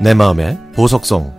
내 마음의 보석성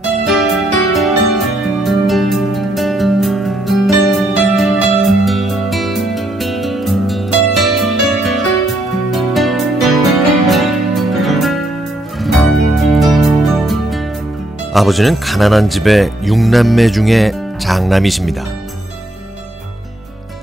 아버지는 가난한 집의 육남매 중에 장남이십니다.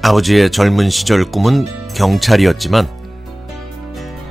아버지의 젊은 시절 꿈은 경찰이었지만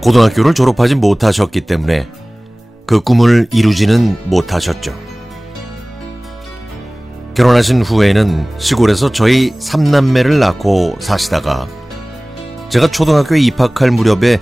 고등학교를 졸업하지 못하셨기 때문에 그 꿈을 이루지는 못하셨죠. 결혼하신 후에는 시골에서 저희 삼남매를 낳고 사시다가 제가 초등학교에 입학할 무렵에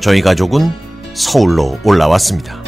저희 가족은 서울로 올라왔습니다.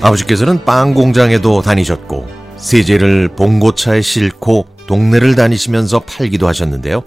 아버지께서는 빵 공장에도 다니셨고 세제를 봉고차에 싣고 동네를 다니시면서 팔기도 하셨는데요.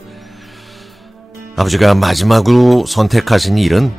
아버지가 마지막으로 선택하신 일은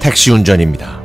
택시 운전입니다.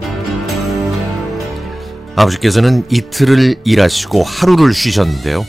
아버지께서는 이틀을 일하시고 하루를 쉬셨는데요.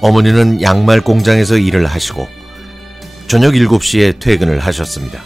어머니는 양말 공장에서 일을 하시고 저녁 7시에 퇴근을 하셨습니다.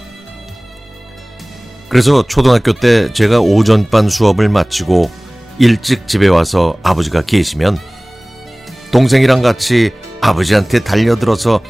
그래서 초등학교 때 제가 오전반 수업을 마치고 일찍 집에 와서 아버지가 계시면 동생이랑 같이 아버지한테 달려들어서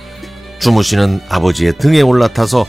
주무시는 아버지의 등에 올라타서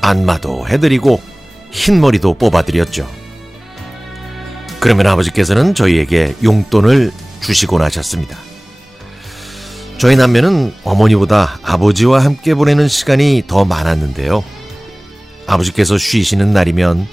안마도 해드리고 흰머리도 뽑아드렸죠. 그러면 아버지께서는 저희에게 용돈을 주시곤 하셨습니다. 저희 남매는 어머니보다 아버지와 함께 보내는 시간이 더 많았는데요. 아버지께서 쉬시는 날이면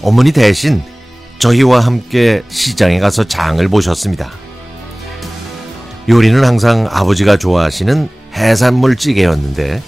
어머니 대신 저희와 함께 시장에 가서 장을 보셨습니다. 요리는 항상 아버지가 좋아하시는 해산물 찌개였는데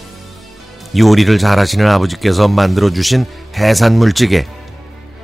요리를 잘하시는 아버지께서 만들어 주신 해산물 찌개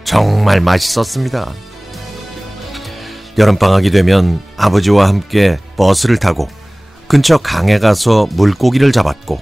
정말 맛있었습니다. 여름 방학이 되면 아버지와 함께 버스를 타고 근처 강에 가서 물고기를 잡았고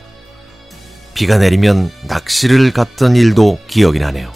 비가 내리면 낚시를 갔던 일도 기억이 나네요.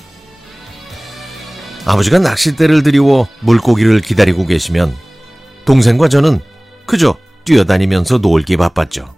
아버지가 낚싯대를 들이워 물고기를 기다리고 계시면 동생과 저는 그저 뛰어다니면서 놀기 바빴죠.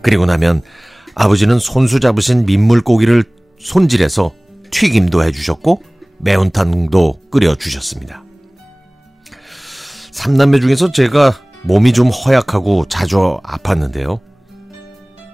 그리고 나면 아버지는 손수 잡으신 민물고기를 손질해서 튀김도 해주셨고 매운탕도 끓여주셨습니다. 삼남매 중에서 제가 몸이 좀 허약하고 자주 아팠는데요.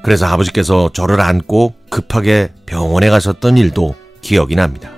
그래서 아버지께서 저를 안고 급하게 병원에 가셨던 일도 기억이 납니다.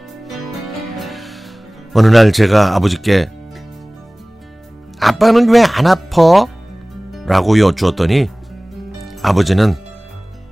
어느 날 제가 아버지께 아빠는 왜 안 아파? 라고 여쭈었더니 아버지는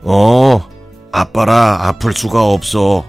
어 아빠라 아플 수가 없어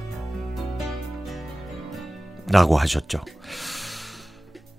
라고 하셨죠.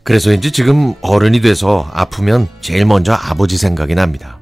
그래서인지 지금 어른이 돼서 아프면 제일 먼저 아버지 생각이 납니다.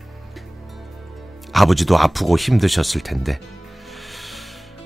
아버지도 아프고 힘드셨을 텐데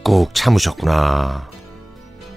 꼭 참으셨구나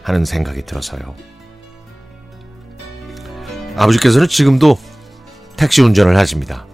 하는 생각이 들어서요. 아버지께서는 지금도 택시 운전을 하십니다.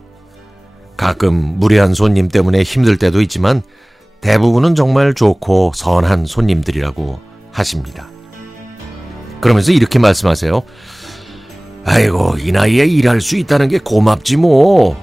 가끔 무례한 손님 때문에 힘들 때도 있지만 대부분은 정말 좋고 선한 손님들이라고 하십니다. 그러면서 이렇게 말씀하세요. 아이고, 이 나이에 일할 수 있다는 게 고맙지 뭐.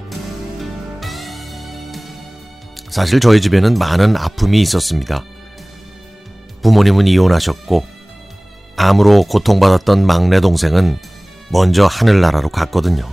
사실 저희 집에는 많은 아픔이 있었습니다. 부모님은 이혼하셨고, 암으로 고통받았던 막내 동생은 먼저 하늘나라로 갔거든요.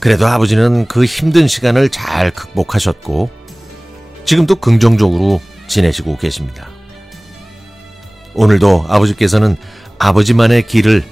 그래도 아버지는 그 힘든 시간을 잘 극복하셨고, 지금도 긍정적으로 지내시고 계십니다. 오늘도 아버지께서는 아버지만의 길을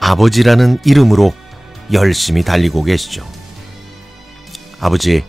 아버지라는 이름으로 열심히 달리고 계시죠. 아버지,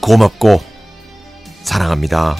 고맙고 사랑합니다.